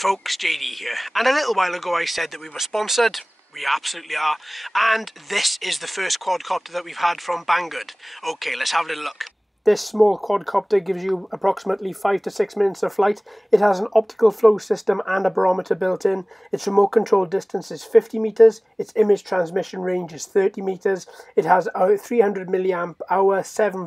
folks, JD here. And a little while ago I said that we were sponsored. We absolutely are. And this is the first quadcopter that we've had from Banggood. Okay, let's have a little look. This small quadcopter gives you approximately 5 to 6 minutes of flight. It has an optical flow system and a barometer built in. Its remote control distance is 50 meters. Its image transmission range is 30 meters. It has a 300 milliamp hour 7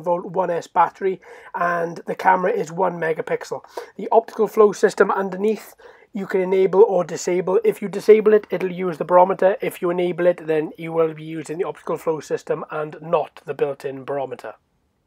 volt 1S battery and the camera is 1 megapixel. The optical flow system underneath you can enable or disable. If you disable it, it'll use the barometer. If you enable it, then you will be using the optical flow system and not the built-in barometer.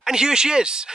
And here she is.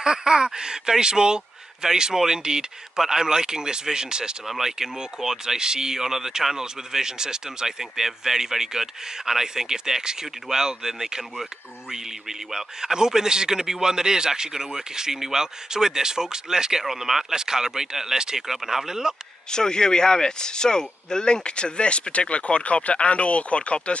very small, very small indeed, but I'm liking this vision system. I'm liking more quads I see on other channels with vision systems. I think they're very, very good, and I think if they're executed well, then they can work really, really well. I'm hoping this is going to be one that is actually going to work extremely well. So with this, folks, let's get her on the mat, let's calibrate her, let's take her up and have a little look. So here we have it. So the link to this particular quadcopter and all quadcopters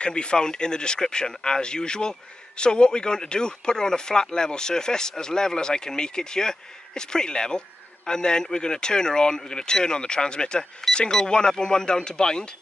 can be found in the description as usual. So what we're going to do, put it on a flat level surface, as level as I can make it here. It's pretty level. And then we're going to turn her on, we're going to turn on the transmitter, single one up and one down to bind.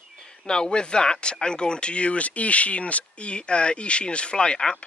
Now with that, I'm going to use Eachine's, e, uh, Eachine's Fly app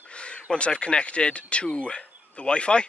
once I've connected to the Wi-Fi.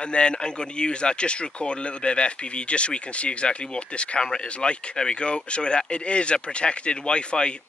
And then I'm going to use that just to record a little bit of FPV just so we can see exactly what this camera is like. There we go. So it, it is a protected Wi-Fi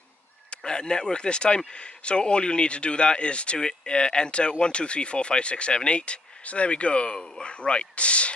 uh, network this time. So all you need to do that is to uh, enter 1, 2, 3, 4, 5, 6, 7, 8. So there we go. Right.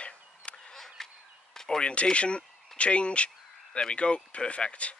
Orientation change. There we go. Perfect.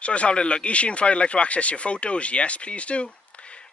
So let's have a little look. Eachine Fly would like to access your photos. Yes, please do.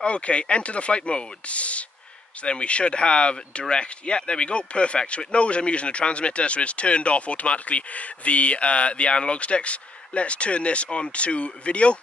Okay, enter the flight modes. So then we should have direct, yeah, there we go, perfect. So it knows I'm using a transmitter, so it's turned off automatically the, uh, the analog sticks. Let's turn this on to video.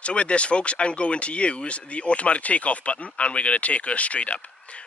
So with this folks, I'm going to use the automatic takeoff button and we're going to take her straight up.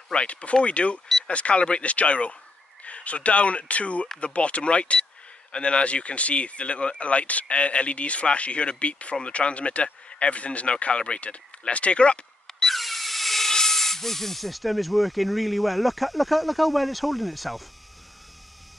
Right, before we do, let's calibrate this gyro. So down to the bottom right, and then as you can see, the little lights, uh, LEDs flash, you hear a beep from the transmitter, everything is now calibrated. Let's take her up. Vision system is working really well. Look at, look at, look how well it's holding itself.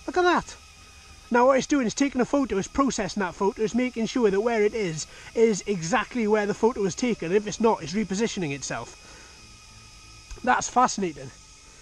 Look at that. Now what it's doing is taking a photo, it's processing that photo, it's making sure that where it is, is exactly where the photo was taken. If it's not, it's repositioning itself. That's fascinating.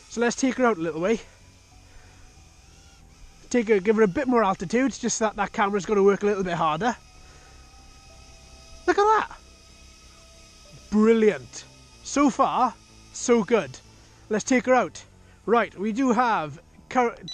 So let's take her out a little way. Take her, give her a bit more altitude, just so that that camera's going to work a little bit harder. Look at that. Brilliant. So far, so good. Let's take her out. Right, we do have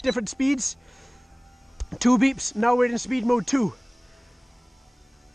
different speeds Two beeps, now we're in speed mode two.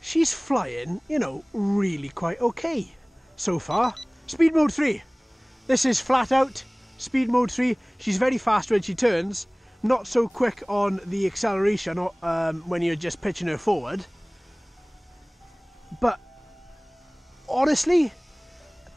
She's flying, you know, really quite okay so far. Speed mode three. This is flat out. Speed mode three. She's very fast when she turns. Not so quick on the acceleration um, when you're just pitching her forward. But honestly,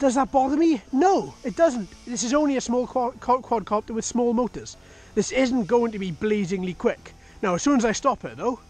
does that bother me? No, it doesn't. This is only a small quad quadcopter with small motors. This isn't going to be blazingly quick. Now, as soon as I stop her though,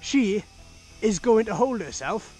she is going to hold herself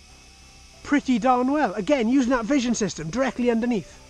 pretty darn well. Again, using that vision system directly underneath.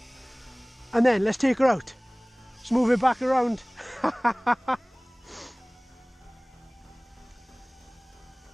And then let's take her out. Let's move it back around. you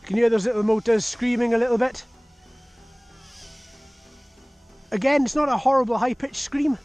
Can hear those little motors screaming a little bit? Again, it's not a horrible high-pitched scream,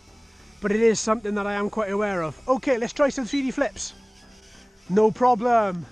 but it is something that I am quite aware of. Okay, let's try some 3D flips. No problem.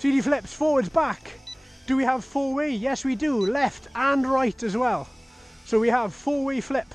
3D flips, forwards, back. Do we have four-way? Yes, we do. Left and right as well. So we have four-way flip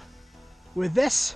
with this.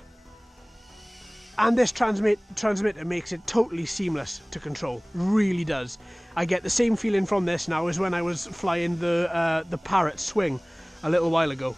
And this transmit transmitter makes it totally seamless to control. Really does. I get the same feeling from this now as when I was flying the, uh, the Parrot swing a little while ago.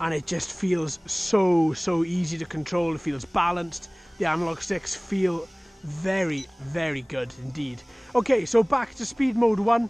And it just feels so, so easy to control. It feels balanced. The analog sticks feel very, very good indeed. Okay, so back to speed mode 1.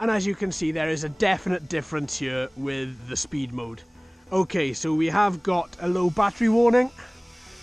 And as you can see, there is a definite difference here with the speed mode. Okay, so we have got a low battery warning.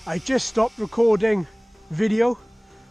I just stopped recording video.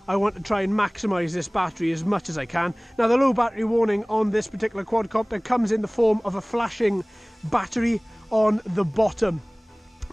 I want to try and maximize this battery as much as I can. Now the low battery warning on this particular quadcopter comes in the form of a flashing battery on the bottom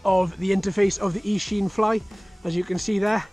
of the interface of the Eachine Fly, as you can see there.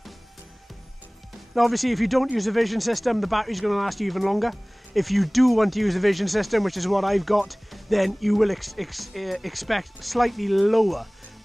Now obviously if you don't use the vision system the battery's going to last you even longer. If you do want to use a vision system, which is what I've got, then you will ex ex uh, expect slightly lower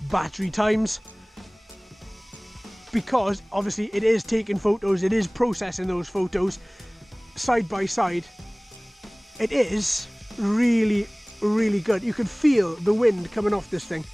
battery times because obviously it is taking photos, it is processing those photos side by side. It is really, really good. You can feel the wind coming off this thing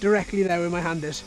directly there where my hand is.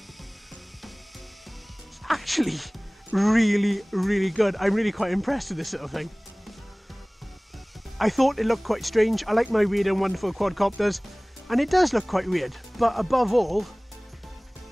It's actually really, really good. I'm really quite impressed with this little thing. I thought it looked quite strange. I like my weird and wonderful quadcopters, and it does look quite weird. But above all,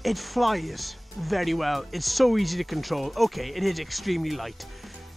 it flies very well. It's so easy to control. Okay, it is extremely light.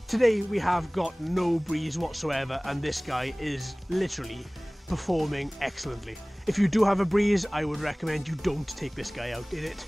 Today we have got no breeze whatsoever, and this guy is literally performing excellently. If you do have a breeze, I would recommend you don't take this guy out in it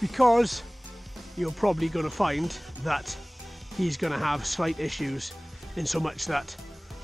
because you're probably going to find that he's going to have slight issues in so much that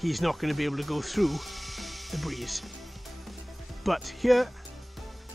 he's not going to be able to go through the breeze. But here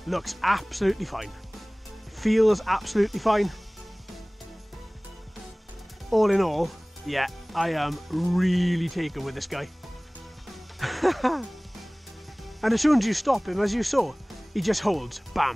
looks absolutely fine. Feels absolutely fine. All in all, yeah, I am really taken with this guy. and as soon as you stop him, as you saw, he just holds, bam.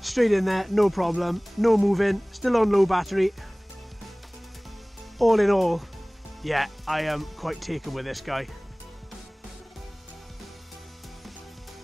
Straight in there, no problem, no moving, still on low battery. All in all, yeah, I am quite taken with this guy.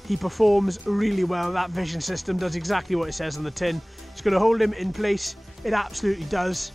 He performs really well. That vision system does exactly what it says on the tin. It's going to hold him in place. It absolutely does.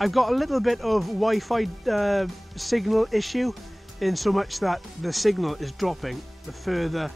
I've got a little bit of Wi-Fi uh, signal issue in so much that the signal is dropping the further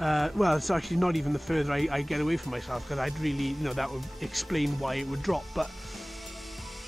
uh, well it's actually not even the further I, I get away from myself because I'd really you know that would explain why it would drop but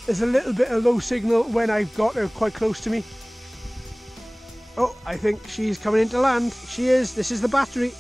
there's a little bit of low signal when I've got her quite close to me. Oh I think she's coming into land. She is. This is the battery.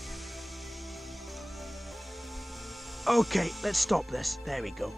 Okay let's stop this. There we go.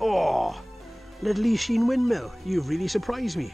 Oh little Eachine windmill you've really surprised me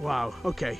wow okay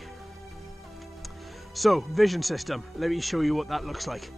so, vision system. Let me show you what that looks like.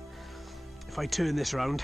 If I turn this around,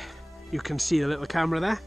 you can see the little camera there.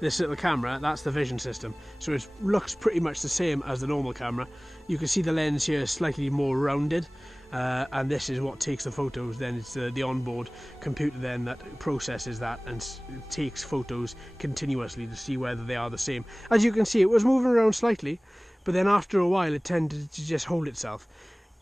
This little camera, that's the vision system. So it looks pretty much the same as the normal camera. You can see the lens here is slightly more rounded. Uh, and this is what takes the photos then it's the, the onboard computer then that processes that and takes photos continuously to see whether they are the same as you can see it was moving around slightly but then after a while it tended to just hold itself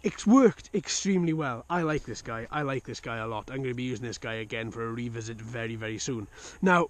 it's worked extremely well. I like this guy. I like this guy a lot. I'm going to be using this guy again for a revisit very, very soon. Now,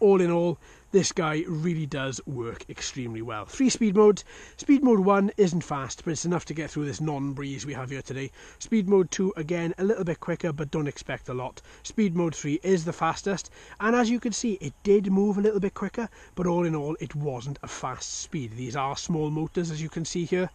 all in all, this guy really does work extremely well. Three speed modes. Speed mode 1 isn't fast, but it's enough to get through this non-breeze we have here today. Speed mode 2, again, a little bit quicker, but don't expect a lot. Speed mode 3 is the fastest, and as you can see, it did move a little bit quicker, but all in all, it wasn't a fast speed. These are small motors, as you can see here.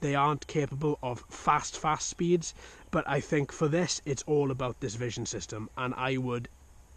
They aren't capable of fast, fast speeds, but I think for this, it's all about this vision system, and I would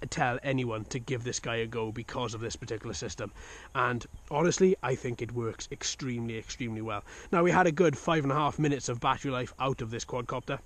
tell anyone to give this guy a go because of this particular system. And honestly, I think it works extremely, extremely well. Now, we had a good five and a half minutes of battery life out of this quadcopter.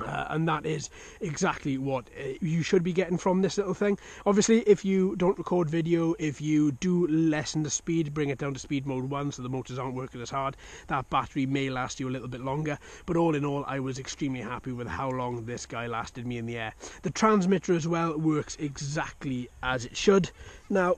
Uh, and that is exactly what uh, you should be getting from this little thing. Obviously, if you don't record video, if you do lessen the speed, bring it down to speed mode 1 so the motors aren't working as hard, that battery may last you a little bit longer. But all in all, I was extremely happy with how long this guy lasted me in the air. The transmitter as well works exactly as it should. Now,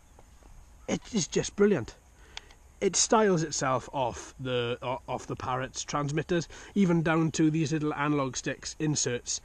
it is just brilliant it styles itself off the off the Parrot's transmitters, even down to these little analog sticks inserts.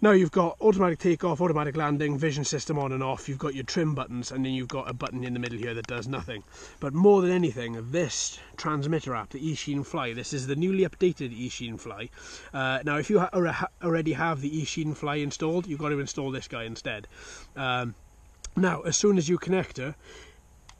Now you've got automatic takeoff, automatic landing, vision system on and off, you've got your trim buttons, and then you've got a button in the middle here that does nothing. But more than anything, this transmitter app, the Eachine Fly, this is the newly updated Eachine Fly. Uh, now if you ha already have the Eachine Fly installed, you've got to install this guy instead. Um, now, as soon as you connect her,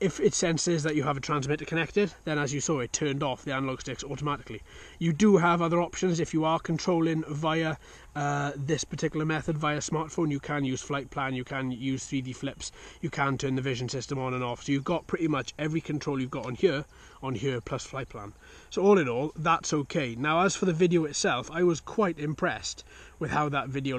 if it senses that you have a transmitter connected, then as you saw, it turned off the analog sticks automatically. You do have other options if you are controlling via uh, this particular method via smartphone. You can use flight plan, you can use 3D flips, you can turn the vision system on and off. So you've got pretty much every control you've got on here, on here plus flight plan. So all in all, that's okay. Now as for the video itself, I was quite impressed with how that video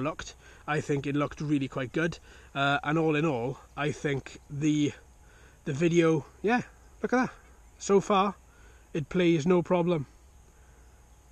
looked. I think it looked really quite good. Uh, and all in all, I think the the video, yeah, Look at that. So far, it plays no problem.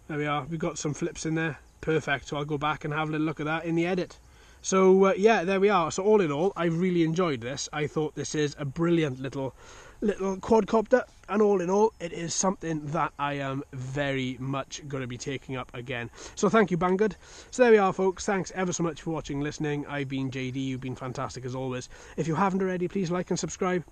There we are. We've got some flips in there. Perfect. So I'll go back and have a little look at that in the edit. So uh, yeah, there we are. So all in all, I really enjoyed this. I thought this is a brilliant little little quadcopter and all in all it is something that I am very much going to be taking up again so thank you Banggood so there we are folks thanks ever so much for watching listening I've been JD you've been fantastic as always if you haven't already please like and subscribe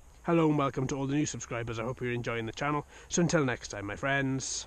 hello and welcome to all the new subscribers. I hope you're enjoying the channel. So until next time my friends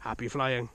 happy flying